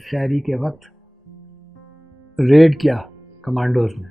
शहरी के वक्त रेड किया कमांडोज ने।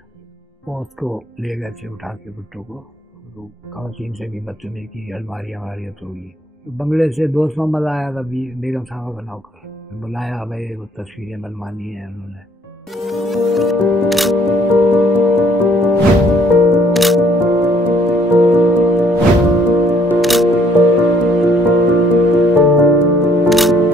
वो उसको ले गए थे उठा के भुट्टो को। तो खातन से भी बदतमीजी की, अलमारी हमारी होगी। तो बंगले से दोस्त मोहम्मद आया था बेगम साहब का नौकर बुलाया, भाई, वो तस्वीरें बनवानी हैं उन्होंने।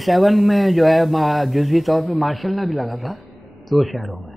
सेवन में जो है जुजवी तौर पे मार्शल ने भी लगा था, दो शहरों में,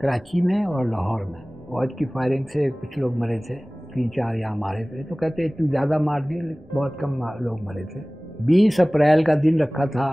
कराची में और लाहौर में। फौज की फायरिंग से कुछ लोग मरे थे, तीन चार यहाँ मारे थे तो कहते इतनी ज़्यादा मार दिए बहुत कम लोग मरे थे। बीस अप्रैल का दिन रखा था,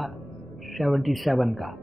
सेवेंटी सेवन का,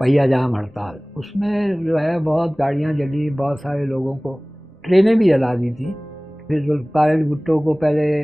पहिया जाम हड़ताल। उसमें जो है बहुत गाड़ियाँ जली, बहुत सारे लोगों को, ट्रेनें भी जला दी थी। फिर जुल्फ़ार भुट्टो को पहले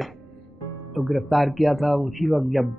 तो गिरफ़्तार किया था, उसी वक्त जब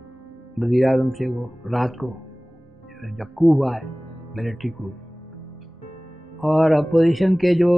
वज़ी अजम से वो रात को, जब कू हुआ है मिलिट्री कू और अपोजिशन के जो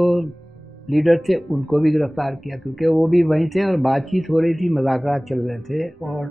लीडर थे, उनको भी गिरफ़्तार किया, क्योंकि वो भी वहीं थे और बातचीत हो रही थी मज़ाक चल रहे थे और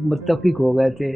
मुतफिक हो गए थे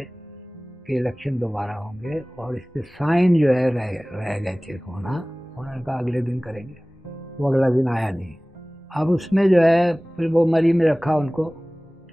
कि इलेक्शन दोबारा होंगे और इस पर साइन जो है, रह रह गए थे होना उन्होंने कहा अगले दिन करेंगे। वो अगला दिन आया नहीं। अब उसमें जो है, फिर वो मरी में रखा उनको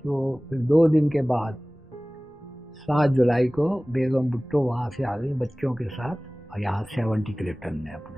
तो फिर दो दिन के बाद सात जुलाई को बेगम भुट्टो वहाँ से आ गई बच्चों के साथ और यहाँ सेवेंटी क्लिप्टन में अपने।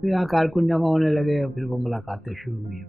फिर यहाँ कारकुन जमा होने लगे और फिर वो मुलाकातें शुरू हुई।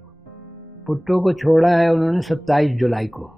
भुट्टो को छोड़ा है उन्होंने सत्ताईस जुलाई को।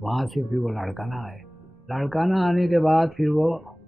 वहाँ से फिर वो लड़काना आए। लड़काना आने के बाद फिर वो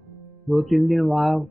दो तीन दिन वहाँ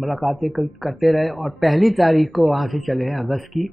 मुलाकातें करते रहे और पहली तारीख को वहाँ से चले हैं अगस्त की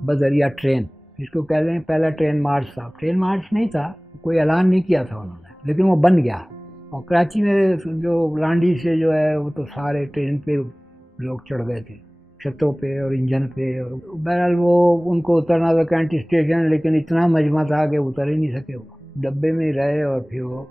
बदरिया ट्रेन। जिसको कह रहे हैं पहला ट्रेन मार्च था। ट्रेन मार्च नहीं था, कोई ऐलान नहीं किया था उन्होंने। लेकिन वो बन गया। और कराची में जो लांडी से जो है, वो तो सारे ट्रेन पे लोग चढ़ गए थे, छतों पे और इंजन पे और बहरहाल वो उनको उतरना था कैंट स्टेशन, लेकिन इतना मजमा था कि उतर ही नहीं सके वो। डब्बे में रहे और फिर वो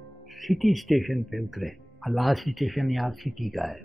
सिटी स्टेशन पे उतरे। लास्ट स्टेशन यहाँ सिटी का है।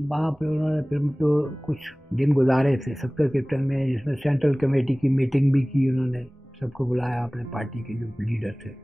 वहाँ पे उन्होंने फिर तो कुछ दिन गुजारे थे, सत्तर कैप्टन में, जिसमें सेंट्रल कमेटी की मीटिंग भी की उन्होंने। सबको बुलाया, अपने पार्टी के जो लीडर थे।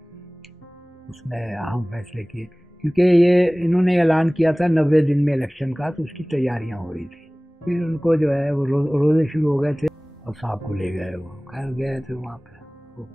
उसमें अहम फैसले किए। क्योंकि ये इन्होंने ऐलान किया था नब्बे दिन में इलेक्शन का तो उसकी तैयारियाँ हो रही थी। फिर उनको जो है वो रो, रोज़े शुरू हो गए थे। और साहब को ले गए वो। खैर गए थे वहाँ पर वो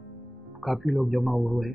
काफ़ी लोग जमा हुए।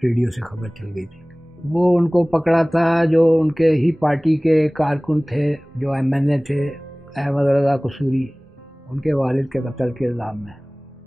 रेडियो से खबर चल गई थी। वो उनको पकड़ा था जो उनके ही पार्टी के कारकुन थे जो एम थे अहमद रजा कसूरी उनके वालिद के कत्ल के इल्ज़ाम में।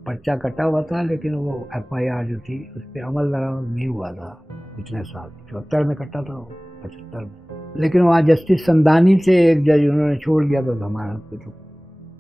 पर्चा कटा हुआ था, लेकिन वो एफआईआर जो थी, उस पर अमल दरामद नहीं हुआ था पिछले साल। चौहत्तर में कटा था वो, पचहत्तर में। लेकिन वहाँ जस्टिस संदानी से एक जज उन्होंने छोड़ दिया था पे तो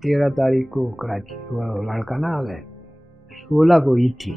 तेरह तारीख को कराची लड़का ना आ गए सोलह को ईद थी।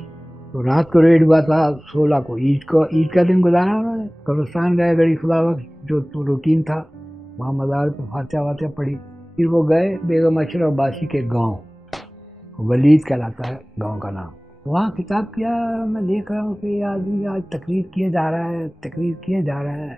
तो रात को रेड हुआ था, सोलह को ईद को, ईद का दिन गुजारा उन्होंने। कब्रस्तान गए गड़ी खुदा वक्त, जो तो रूटीन था, वहाँ मज़ार पर फात्या वात्या पड़ी फिर वो गए बेगम अशरफ बासी के गाँव। वलीद कहलाता है, गाँव का नाम। वहाँ किताब किया, मैं देख रहा हूँ कि आदमी आज तकरीर किए जा रहा है, तकरीर किए जा रहा है।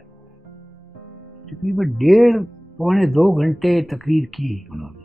तकरीबन डेढ़ पौने दो घंटे तकरीर की उन्होंने।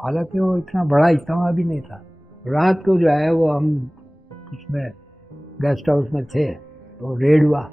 हालाँकि वो इतना बड़ा इज्तम भी नहीं था। रात को जो है वो हम उसमें गेस्ट हाउस में थे तो रेड हुआ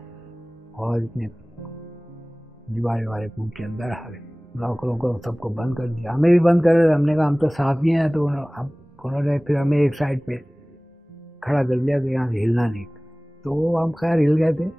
और इतने दीवारे वारे कूद के अंदर आ गए। नौकरों को सबको बंद कर दिया। हमें भी बंद कर रहे हमने कहा, हम तो साफी हैं तो अब उन्होंने फिर हमें एक साइड पे खड़ा कर दिया कि यहाँ हिलना नहीं। तो हम खैर हिल गए थे,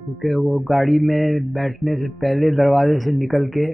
क्योंकि वो गाड़ी में बैठने से पहले दरवाजे से निकल के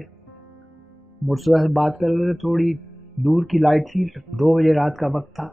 मुर्तज़ा से बात कर रहे थे, थोड़ी दूर की लाइट थी, दो बजे रात का वक्त था।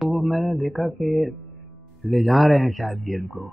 तो मैंने देखा कि ले जा रहे हैं शायद जी इनको।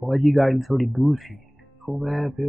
फौजी गाड़ी थोड़ी दूर थी। तो मैं फिर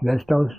गेस्ट हाउस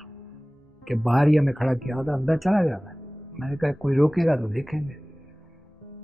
के बाहर ही हमें खड़ा किया था अंदर चला गया। मैं मैंने कहा, कोई रोकेगा तो देखेंगे।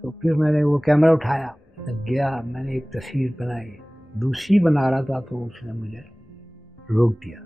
तो फिर मैंने वो कैमरा उठाया गया, मैंने एक तस्वीर बनाई। दूसरी बना रहा था तो उसने मुझे रोक दिया।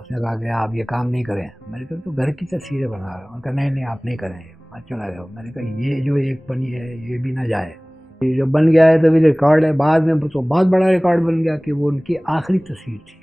उसने कहा कि आप ये काम नहीं करें। मैंने कहा तो घर की तस्वीरें बना रहा हूँ? कहा, नहीं नहीं, आप नहीं करें। मैं चला गया मैंने कहा, ये जो एक बनी है, ये भी ना जाए। ये जो बन गया है तो भी रिकॉर्ड है। बाद में तो बहुत बड़ा रिकॉर्ड बन गया कि वो उनकी आखिरी तस्वीर थी।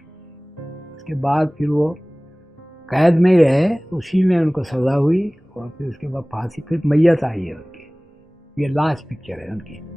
उसके बाद फिर वो कैद में रहे, उसी में उनको सज़ा हुई और फिर उसके बाद फांसी, फिर मैयत आई है उनकी। ये लास्ट पिक्चर है उनकी।